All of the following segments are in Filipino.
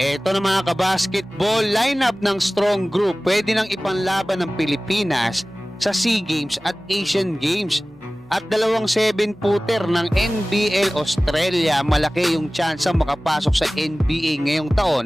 Eto na mga kabasketball, lineup ng strong group pwede nang ipanlaban ng Pilipinas sa SEA Games at Asian Games. At dalawang 7-footer ng NBL Australia, malaki yung chance makapasok sa NBA ngayong taon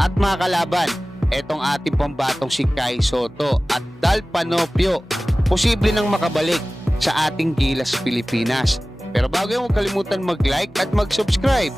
at makakalaban. Etong ating pambatong si Kai Soto at Dal Panopio, posible nang makabalik sa ating Gilas Pilipinas. Pero bago yung kalimutan mag-like at mag-subscribe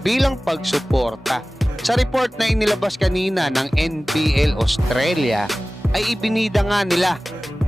bilang pagsuporta. Sa report na inilabas kanina ng NPL Australia ay ibinida nga nila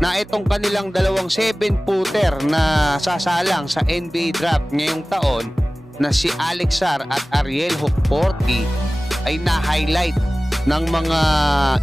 na itong kanilang dalawang 7-footer na sasalang sa NBA draft ngayong taon na si Alexar at Ariel Hukporti ay na-highlight ng mga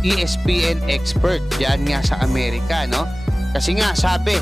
ESPN expert diyan nga sa Amerika no? Kasi nga sabi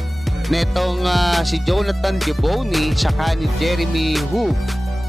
netong ah, si Jonathan Giboni saka ni Jeremy Hu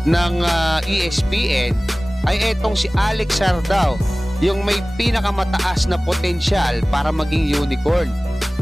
ng ah, ESPN ay etong si Alex Sardao yung may pinakamataas na potensyal para maging unicorn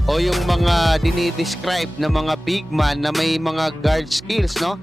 o yung mga dinidescribe na mga big man na may mga guard skills no?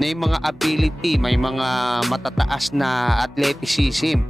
May mga ability may mga matataas na athleticism.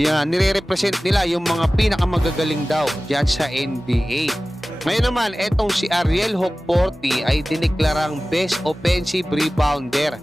Yan nire-represent nila yung mga pinakamagagaling daw diyan sa NBA ngayon naman etong si Ariel Hokporti ay diniklarang best offensive rebounder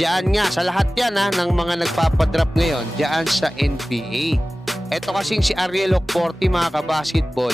Diyan nga, sa lahat yan ha, ng mga nagpapadrap ngayon, diyan sa NBA. Ito kasing si Ariel Okporti mga kabasketball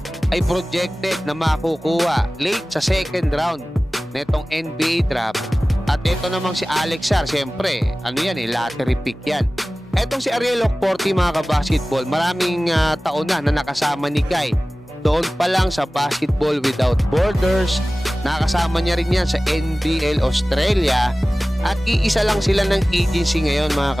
ay projected na makukuha late sa second round netong NBA draft. At ito namang si Alex Sar, siyempre, ano yan eh, lottery pick yan. Etong si Ariel Okporti mga kabasketball, maraming ah, taon na na nakasama ni Guy. Doon pa lang sa Basketball Without Borders, nakasama niya rin yan sa NBL Australia at iisa lang sila ng agency ngayon mga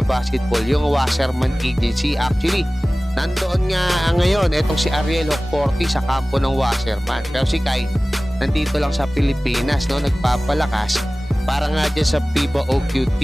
kabasketball, yung Wasserman Agency. Actually, nandoon nga ngayon itong si Ariel Hokporti sa kampo ng Wasserman. Pero si Kai, nandito lang sa Pilipinas, no, nagpapalakas para nga dyan sa FIBA OQT.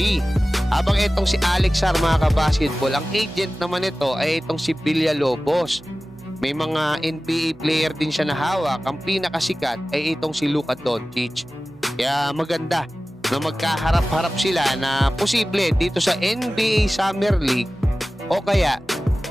Habang itong si Alex Sar mga kabasketball, ang agent naman ito ay itong si Bilya Lobos. May mga NBA player din siya na hawak. Ang pinakasikat ay itong si Luka Doncic. Kaya maganda na magkaharap-harap sila na posible dito sa NBA Summer League o kaya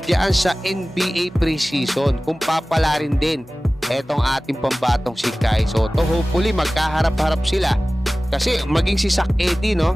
diyan sa NBA preseason kung papalarin din etong ating pambatong si Kai Soto. Hopefully magkaharap-harap sila kasi maging si Sak Eddie no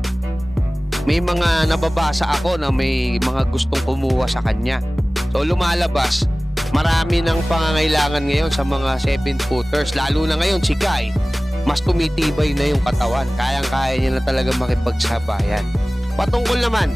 may mga nababasa ako na may mga gustong kumuha sa kanya. So lumalabas, marami ng pangangailangan ngayon sa mga 7-footers. Lalo na ngayon si Kai, mas tumitibay na yung katawan. Kayang-kaya niya na talaga makipagsabayan. Patungkol naman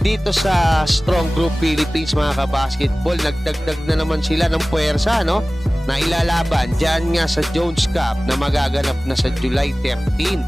dito sa Strong Group Philippines mga kabasketball, nagdagdag na naman sila ng puwersa no? na ilalaban dyan nga sa Jones Cup na magaganap na sa July 13.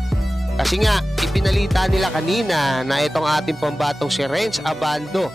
Kasi nga, ipinalita nila kanina na itong ating pambatong si Renz Abando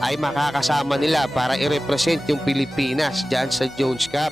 ay makakasama nila para i-represent yung Pilipinas dyan sa Jones Cup.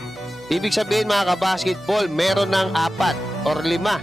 Ibig sabihin mga kabasketball, meron ng apat or lima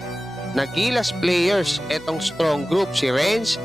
na Gilas players itong strong group. Si Renz,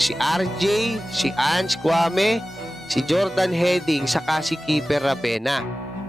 si RJ, si Ans Kwame, si Jordan Heading, saka si Keeper Rabena.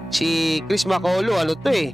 Si Chris Macolo, ano to eh,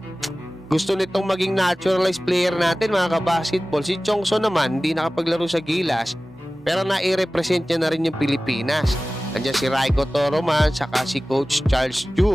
gusto nitong maging naturalized player natin mga kabasketball. Si Chongso naman, hindi nakapaglaro sa Gilas, pero nai-represent niya na rin yung Pilipinas. Nandiyan si Raiko Toroman, saka si Coach Charles Chu.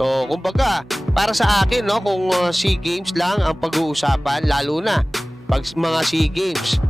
So, kumbaga, para sa akin, no, kung uh, SEA Games lang ang pag-uusapan, lalo na pag mga SEA Games,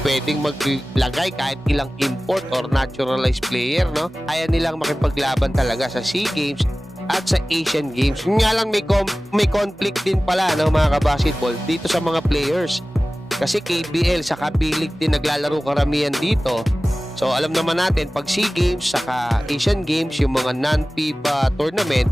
pwedeng maglagay kahit ilang import or naturalized player, no? Kaya nilang makipaglaban talaga sa SEA Games at sa Asian Games. Yun nga lang may, com- may conflict din pala ng mga kabasketball dito sa mga players. Kasi KBL sa Kabilig din naglalaro karamihan dito. So alam naman natin pag SEA Games saka Asian Games yung mga non-FIBA tournament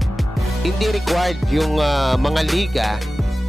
hindi required yung ah, mga liga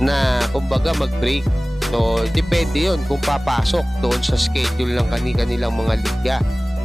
na kumbaga mag-break. So depende yun kung papasok doon sa schedule ng kani-kanilang mga liga.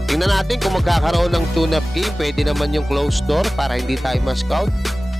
Tingnan natin kung magkakaroon ng tune-up game. Pwede naman yung closed door para hindi tayo ma-scout.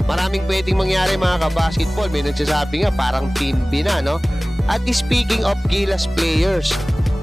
Maraming pwedeng mangyari mga kabasketball. May nagsasabi nga parang team B na, no? At speaking of Gilas players,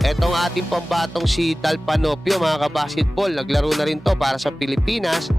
etong ating pambatong si Tal Panopio mga kabasketball. Naglaro na rin to para sa Pilipinas.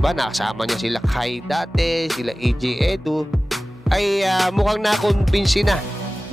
Diba, nakasama niya sila Kai dati, sila AJ Edu. Ay ah, mukhang na-convince na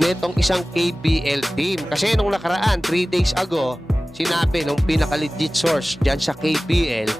nitong isang KBL team. Kasi nung nakaraan, 3 days ago, sinabi ng pinaka-legit source dyan sa KBL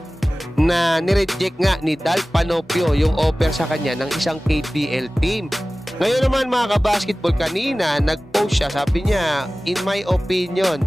na nireject nga ni Dal Panopio yung offer sa kanya ng isang KBL team. Ngayon naman mga kabasketball, kanina nag-post siya, sabi niya, in my opinion,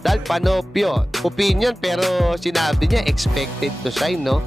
Dal Panopio, opinion pero sinabi niya expected to sign, no?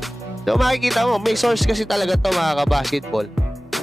So makikita mo, may source kasi talaga to mga kabasketball.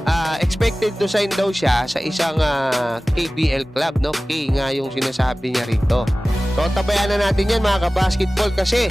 Ah, expected to sign daw siya sa isang ah, KBL club, no? K nga yung sinasabi niya rito. So tabayan na natin yan mga kabasketball kasi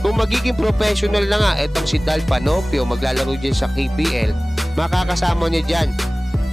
kung magiging professional na nga etong si Dal Panopio maglalaro dyan sa KBL, makakasama niya dyan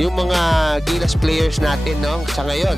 yung mga Gilas players natin no sa ngayon.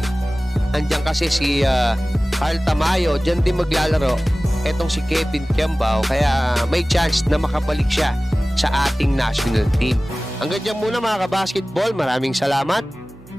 Andiyan kasi si ah, Carl Tamayo, dyan din maglalaro etong si Kevin Kiambao kaya may chance na makabalik siya sa ating national team. Hanggang dyan muna mga kabasketball, maraming salamat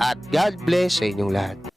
at God bless sa inyong lahat.